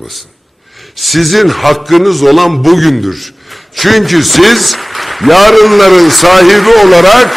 bakmasın. Sizin hakkınız olan bugündür. Çünkü siz yarınların sahibi olarak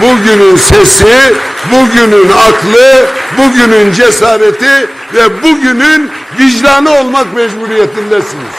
bugünün sesi, bugünün aklı, bugünün cesareti ve bugünün vicdanı olmak mecburiyetindesiniz.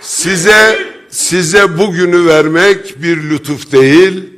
Size size bugünü vermek bir lütuf değil,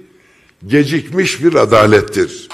gecikmiş bir adalettir.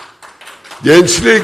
Gençlik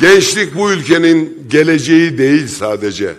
Gençlik bu ülkenin geleceği değil sadece.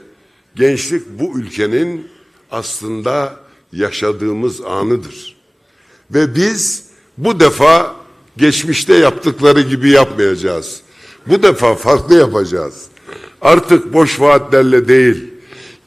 Gençlik bu ülkenin aslında yaşadığımız anıdır. Ve biz bu defa geçmişte yaptıkları gibi yapmayacağız. Bu defa farklı yapacağız. Artık boş vaatlerle değil.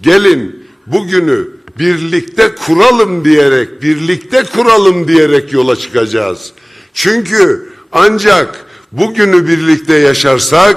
Gelin bugünü birlikte kuralım diyerek, birlikte kuralım diyerek yola çıkacağız. Çünkü ancak bugünü birlikte yaşarsak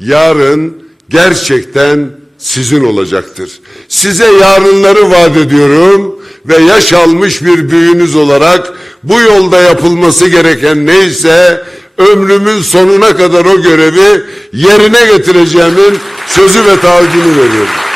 yarın gerçekten sizin olacaktır. Size yarınları vaat ediyorum ve yaş almış bir büyüğünüz olarak bu yolda yapılması gereken neyse ömrümün sonuna kadar o görevi yerine getireceğimin sözü ve taahhüdünü veriyorum.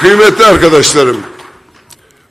Kıymetli arkadaşlarım,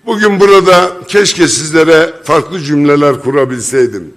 bugün burada keşke sizlere farklı cümleler kurabilseydim.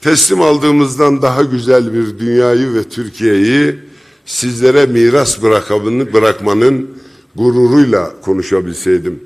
Teslim aldığımızdan daha güzel bir dünyayı ve Türkiye'yi sizlere miras bırakmanın gururuyla konuşabilseydim.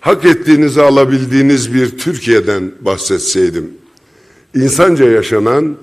Hak ettiğinizi alabildiğiniz bir Türkiye'den bahsetseydim. İnsanca yaşanan,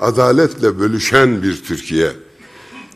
adaletle bölüşen bir Türkiye.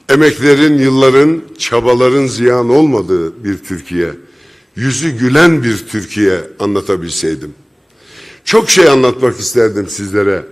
Emeklerin, yılların, çabaların ziyan olmadığı bir Türkiye. Yüzü gülen bir Türkiye anlatabilseydim. Çok şey anlatmak isterdim sizlere.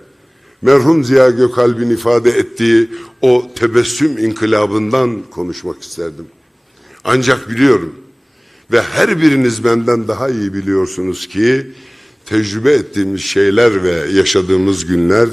Merhum Ziya Gökalp'in ifade ettiği o tebessüm inkılabından konuşmak isterdim. Ancak biliyorum ve her biriniz benden daha iyi biliyorsunuz ki tecrübe ettiğimiz şeyler ve yaşadığımız günler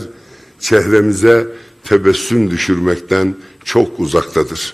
çehremize tebessüm düşürmekten çok uzaktadır.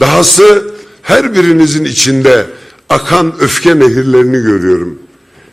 Dahası her birinizin içinde akan öfke nehirlerini görüyorum.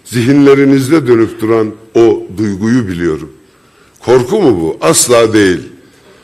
Zihinlerinizde dönüp duran o duyguyu biliyorum. Korku mu bu? Asla değil.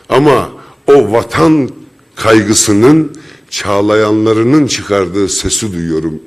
Ama o vatan kaygısının çağlayanlarının çıkardığı sesi duyuyorum.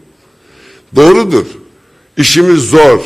Doğrudur. İşimiz zor.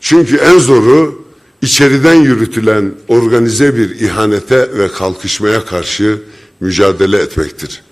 Çünkü en zoru içeriden yürütülen organize bir ihanete ve kalkışmaya karşı mücadele etmektir.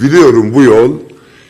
Biliyorum bu yol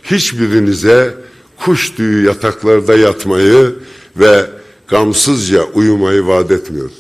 hiçbirinize kuş tüyü yataklarda yatmayı ve gamsızca uyumayı vaat etmiyor.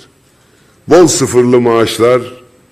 Bol sıfırlı maaşlar,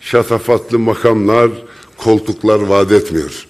şatafatlı makamlar, koltuklar vaat etmiyor.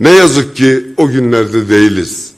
Ne yazık ki o günlerde değiliz.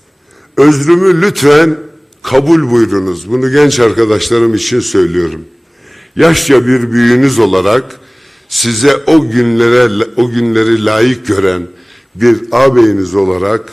Özrümü lütfen kabul buyurunuz. Bunu genç arkadaşlarım için söylüyorum. Yaşça bir büyüğünüz olarak size o günlere o günleri layık gören bir ağabeyiniz olarak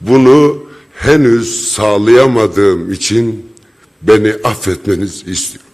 bunu henüz sağlayamadığım için beni affetmenizi istiyorum.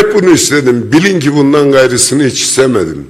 Hep bunu istedim. Bilin ki bundan gayrısını hiç istemedim.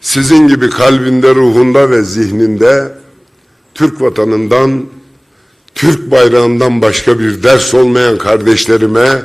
Sizin gibi kalbinde, ruhunda ve zihninde Türk vatanından, Türk bayrağından başka bir ders olmayan kardeşlerime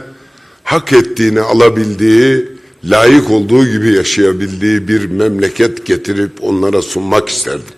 hak ettiğini alabildiği, layık olduğu gibi yaşayabildiği bir memleket getirip onlara sunmak isterdim.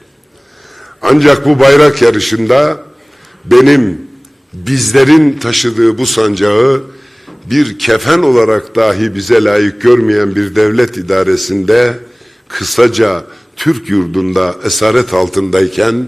Ancak bu bayrak yarışında benim bizlerin taşıdığı bu sancağı bir kefen olarak dahi bize layık görmeyen bir devlet idaresinde kısaca Türk yurdunda esaret altındayken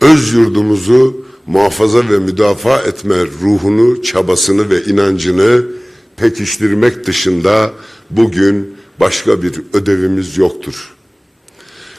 öz yurdumuzu muhafaza ve müdafaa etme ruhunu, çabasını ve inancını pekiştirmek dışında bugün başka bir ödevimiz yoktur.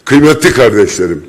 Kıymetli kardeşlerim,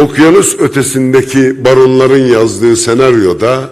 okyanus ötesindeki baronların yazdığı senaryoda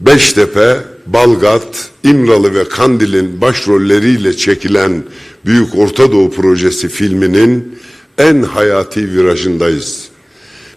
Beştepe, Balgat, İmralı ve Kandil'in başrolleriyle çekilen Büyük Orta Doğu Projesi filminin en hayati virajındayız.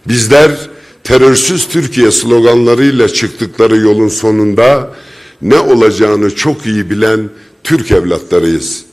Bizler terörsüz Türkiye sloganlarıyla çıktıkları yolun sonunda ne olacağını çok iyi bilen Türk evlatlarıyız.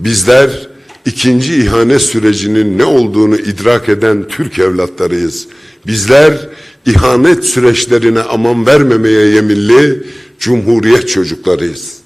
Bizler ikinci ihanet sürecinin ne olduğunu idrak eden Türk evlatlarıyız. Bizler ihanet süreçlerine aman vermemeye yeminli Cumhuriyet çocuklarıyız.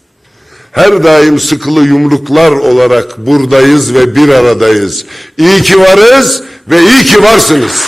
Her daim sıkılı yumruklar olarak buradayız ve bir aradayız. İyi ki varız ve iyi ki varsınız.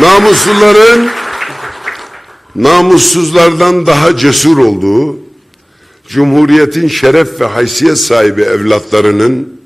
Namusluların namussuzlardan daha cesur olduğu, Cumhuriyetin şeref ve haysiyet sahibi evlatlarının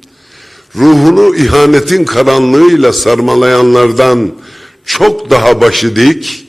ruhunu ihanetin karanlığıyla sarmalayanlardan çok daha başı dik,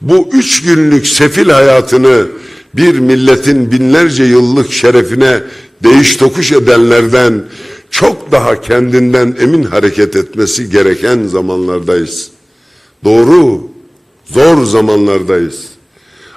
bu üç günlük sefil hayatını bir milletin binlerce yıllık şerefine değiş tokuş edenlerden çok daha kendinden emin hareket etmesi gereken zamanlardayız. Doğru, zor zamanlardayız.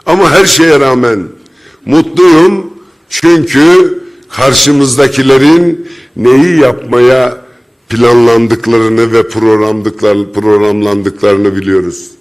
Ama her şeye rağmen mutluyum çünkü karşımızdakilerin neyi yapmaya planlandıklarını ve programlandıklarını biliyoruz.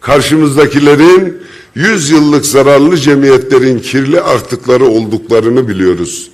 Karşımızdakilerin yüz yıllık zararlı cemiyetlerin kirli artıkları olduklarını biliyoruz.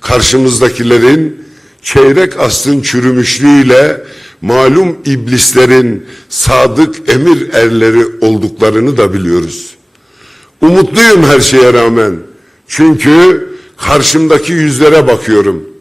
Karşımızdakilerin çeyrek asrın çürümüşlüğüyle malum iblislerin sadık emir erleri olduklarını da biliyoruz. Umutluyum her şeye rağmen. Çünkü karşımdaki yüzlere bakıyorum.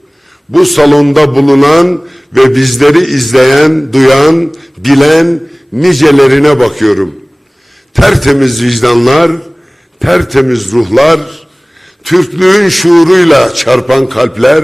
Bu salonda bulunan ve bizleri izleyen, duyan, bilen nicelerine bakıyorum. Tertemiz vicdanlar, tertemiz ruhlar, Türklüğün şuuruyla çarpan kalpler,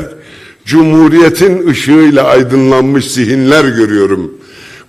Cumhuriyetin ışığıyla aydınlanmış zihinler görüyorum.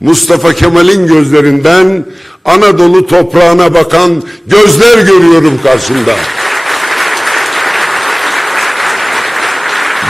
Mustafa Kemal'in gözlerinden Anadolu toprağına bakan gözler görüyorum karşımda.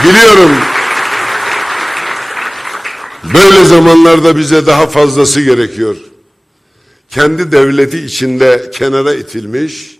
Biliyorum böyle zamanlarda bize daha fazlası gerekiyor. Kendi devleti içinde kenara itilmiş,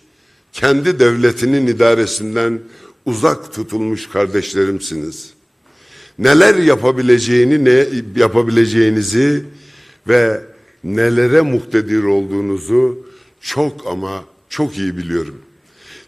kendi devletinin idaresinden uzak tutulmuş kardeşlerimsiniz. Neler yapabileceğini, ne yapabileceğinizi ve nelere muktedir olduğunuzu çok ama çok iyi biliyorum.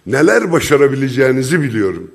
Neler başarabileceğinizi biliyorum.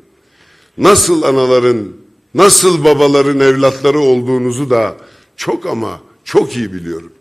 Nasıl anaların, nasıl babaların evlatları olduğunuzu da çok ama çok iyi biliyorum.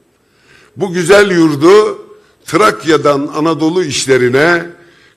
Bu güzel yurdu Trakya'dan Anadolu işlerine,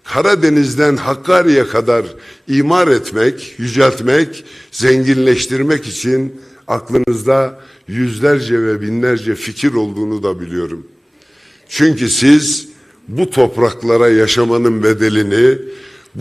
Karadeniz'den Hakkari'ye kadar imar etmek, yüceltmek, zenginleştirmek için aklınızda yüzlerce ve binlerce fikir olduğunu da biliyorum. Çünkü siz bu topraklara yaşamanın bedelini,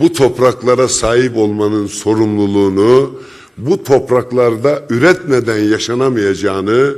bu topraklara sahip olmanın sorumluluğunu, bu topraklarda üretmeden yaşanamayacağını,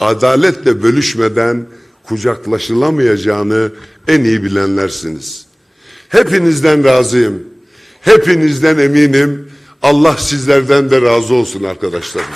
adaletle bölüşmeden kucaklaşılamayacağını en iyi bilenlersiniz. Hepinizden razıyım. Hepinizden eminim. Allah sizlerden de razı olsun arkadaşlarım.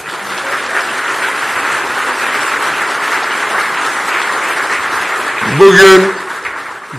Bugün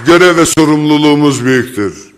görev ve sorumluluğumuz büyüktür.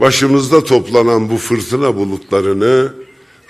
Başımızda toplanan bu fırtına bulutlarını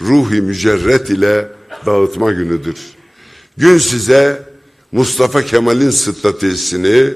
ruhi mücerret ile dağıtma günüdür. Gün size Mustafa Kemal'in stratejisini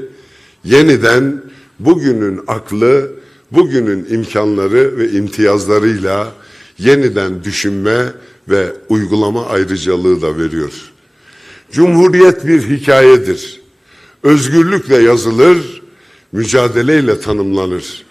yeniden bugünün aklı, bugünün imkanları ve imtiyazlarıyla yeniden düşünme ve uygulama ayrıcalığı da veriyor. Cumhuriyet bir hikayedir. Özgürlükle yazılır, mücadeleyle tanımlanır.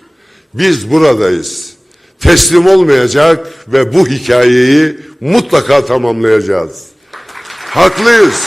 Biz buradayız. Teslim olmayacak ve bu hikayeyi mutlaka tamamlayacağız. Haklıyız.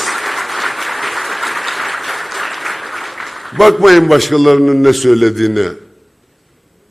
Bakmayın başkalarının ne söylediğine.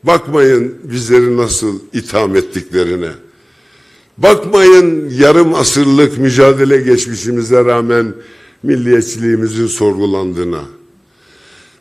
Bakmayın bizleri nasıl itham ettiklerine. Bakmayın yarım asırlık mücadele geçmişimize rağmen milliyetçiliğimizin sorgulandığına.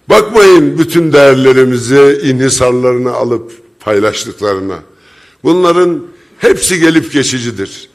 Bakmayın bütün değerlerimizi inhisarlarına alıp paylaştıklarına. Bunların hepsi gelip geçicidir.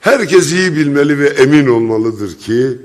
Herkes iyi bilmeli ve emin olmalıdır ki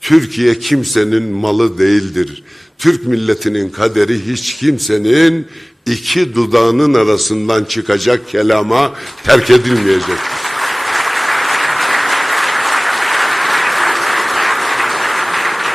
Türkiye kimsenin malı değildir. Türk milletinin kaderi hiç kimsenin iki dudağının arasından çıkacak kelama terk edilmeyecektir.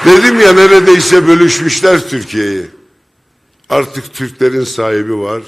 Dedim ya neredeyse bölüşmüşler Türkiye'yi. Artık Türklerin sahibi var,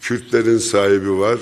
Kürtlerin sahibi var,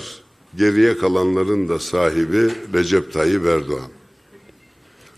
geriye kalanların da sahibi Recep Tayyip Erdoğan.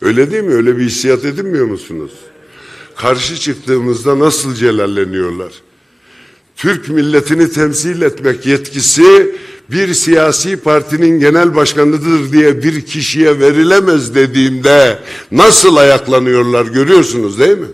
Öyle değil mi? Öyle bir hissiyat edinmiyor musunuz? Karşı çıktığımızda nasıl celalleniyorlar? Türk milletini temsil etmek yetkisi bir siyasi partinin genel başkanıdır diye bir kişiye verilemez dediğimde nasıl ayaklanıyorlar görüyorsunuz değil mi?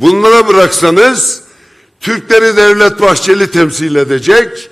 Bunlara bıraksanız Türkleri Devlet Bahçeli temsil edecek,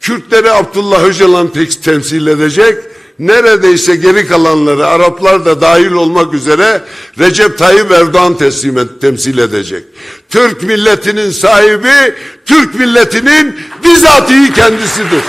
Kürtleri Abdullah Öcalan temsil edecek, neredeyse geri kalanları Araplar da dahil olmak üzere Recep Tayyip Erdoğan teslim et, temsil edecek. Türk milletinin sahibi Türk milletinin bizatihi kendisidir.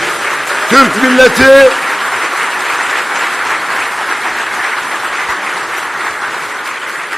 Türk milleti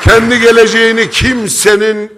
kendi geleceğini kimsenin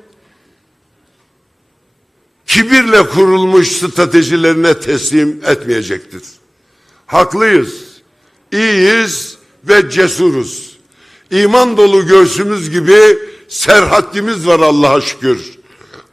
kibirle kurulmuş stratejilerine teslim etmeyecektir. Haklıyız, iyiyiz ve cesuruz. İman dolu göğsümüz gibi serhaddimiz var Allah'a şükür.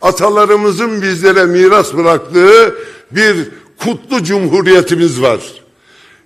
Atalarımızın bizlere miras bıraktığı bir kutlu cumhuriyetimiz var.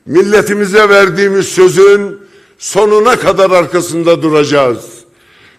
Milletimize verdiğimiz sözün sonuna kadar arkasında duracağız.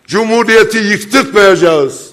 Cumhuriyeti yıktırtmayacağız.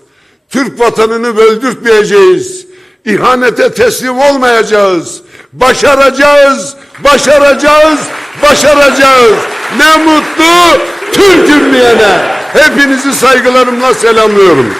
Türk vatanını böldürtmeyeceğiz. İhanete teslim olmayacağız. Başaracağız, başaracağız, başaracağız. Ne mutlu Türk'üm diyene. Hepinizi saygılarımla selamlıyorum.